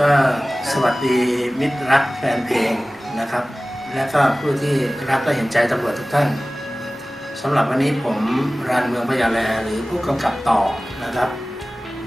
ก็สวัสดีมิตรรักแฟนเพลงนะครับ และก็ผู้ที่รักและเห็นใจตำรวจทุกท่านสำหรับวันนี้ผมรันเมืองพญาแลหรือผู้กำกับต่อนะครับ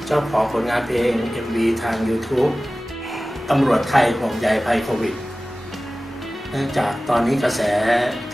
เจ้าของผลงานเพลง MV ทาง YouTube ตำรวจไทยห่วงใยภัยโควิด เนื่องจากตอนนี้กระแส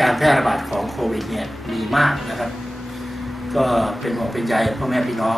การแพร่ระบาดของโควิดเนี่ยมีมากนะครับ ก็เป็นห่วงเป็นใยพ่อแม่พี่น้อง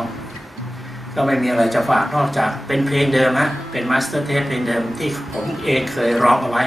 ก็ไม่มีอะไรจะฝากนอกจากเป็นเพลงเดิมนะเป็นมาสเตอร์เทปเพลงเดิมที่ผมเองเคยร้องเอาไว้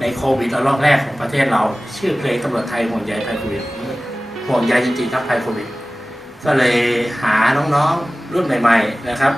ในโควิดระลอกแรกของประเทศเรา ชื่อเพลงตำรวจไทยห่วงใยภัยโควิดห่วงใยจริงๆครับภัยโควิดก็เลยหาน้องๆรุ่นใหม่ ๆนะครับ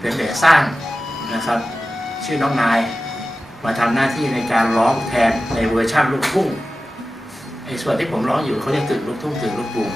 เป็นเด็กสร้างนะครับ ชื่อน้องนายมาทำหน้าที่ในการร้องแทนในเวอร์ชันลูกทุ่งไอ้ส่วนที่ผมร้องอยู่เขาเรียกตึกลูกทุ่งตึกลูกกรุง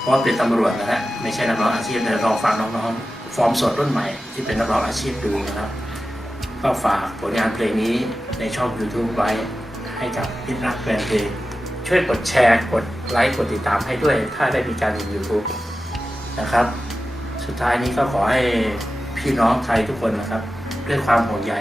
เพราะเป็นตำรวจนะฮะไม่ใช่นักร้องอาชีพเดี๋ยวลองฟังน้องๆ ฟอร์มสดรุ่นใหม่ที่เป็นนักร้องอาชีพดูนะครับก็ฝากผลงานเพลงนี้ในช่อง YouTube ไว้ให้กับพิรักแฟนเพลง ช่วยกดแชร์กดไลค์กดติดตามให้ด้วยถ้าได้มีการลง YouTube นะครับ สุดท้ายนี้ก็ขอให้พี่น้องไทยทุกคนนะครับ ด้วยความห่วงใย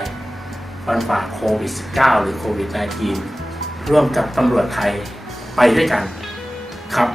ฟันฝ่าโควิด -19 หรือโควิด -19 ร่วมกับตำรวจไทยไปด้วยกันครับ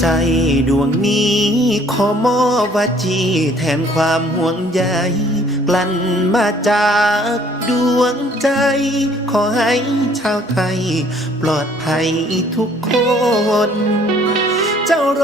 ใจดวงนี้ขอมอบวาจีแทนความห่วงใยกลั่นมาจากดวงใจ ขอให้ชาวไทย ปลอดภัยทุกคน เจ้าโร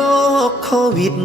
คโควิด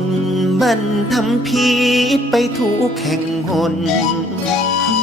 มันทำพิษไปทุกแห่งหน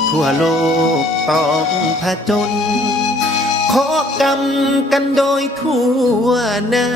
ทั่วโลกต้องผจญ ขอกรรมกันโดยทั่วหน้า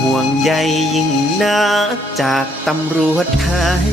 ห่วงใยยิ่งนักจากตำรวจไทย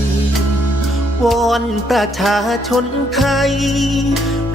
วอนประชาชนไทย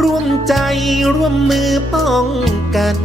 ร่วมใจร่วมมือป้องกัน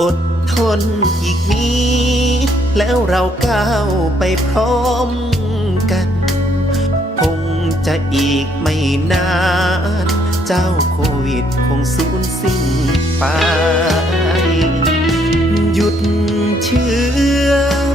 อดทนอีกนิดแล้วเราก้าวไปพร้อมกัน คงจะอีกไม่นาน เจ้าโควิดคงสูญสิ้นไป หยุดเชื้อ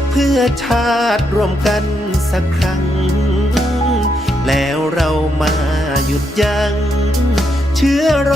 เพื่อชาติร่วมกันสักครั้ง แล้วเรามาหยุดยัง้งเชื้อโร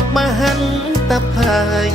คมหันตภัย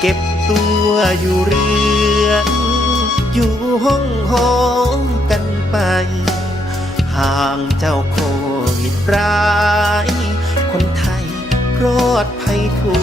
เก็บตัวอยู่เรือนอยู่ห้องห้องกันไป ห่างเจ้าโควิด ร้าย คนไทยรอดภัยทุ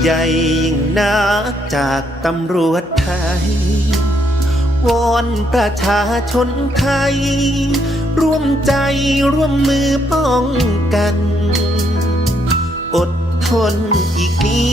ห่วงใยยิ่งนักจากตำรวจไทยวอนประชาชนไทย ร่วมใจร่วมมือป้องกัน อดทนอีกนิ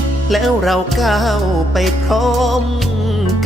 ดแล้วเราก้าวไปพร้อม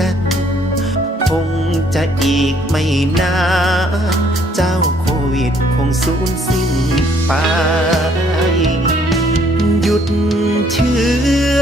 กัน คงจะอีกไม่นานเจ้าโควิดคงสูญสิ้นไป ดเชื้อ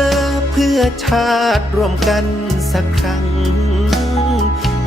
เพื่อชาติร่วมกันสักครั้ง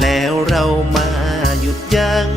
แล้วเรามาหยุดยัง้ง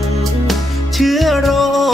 เชื้อโร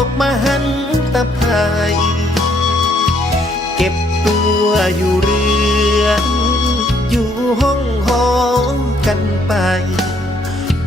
คมหันตภัย เก็บตัวอยู่เรือนอยู่ห้องห้องกันไป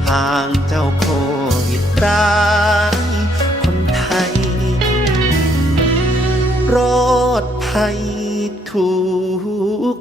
ห่างเจ้าโควิดร้ายคนไทย รอดภัย ทุก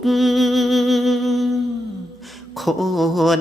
คน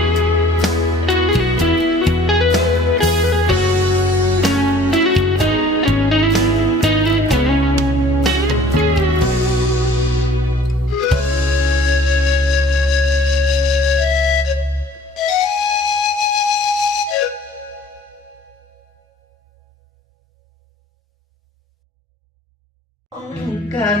กัน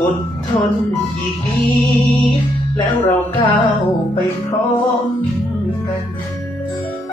อดทนอีกนิดแล้วเราก้าวไปพร้อมกัน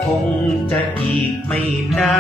คงจะอีกไม่นา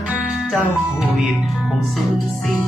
นเจ้าโควิดคงสูญสิ้น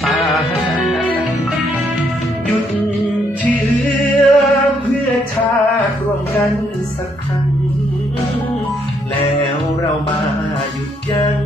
ไปหยุดเชื้อเพื่อชาติรวมกันสักครั้ง แล้วเรามาหยุดยั้ง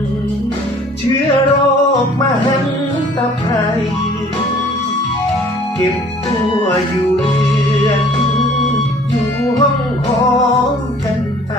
เชื้อโรค กมหันตภัยเก็บตัวอยู่เรือนอยู่ห้องหองกันไป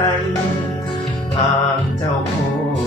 ทางเจ้าโค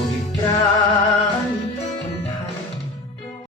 วิดร้า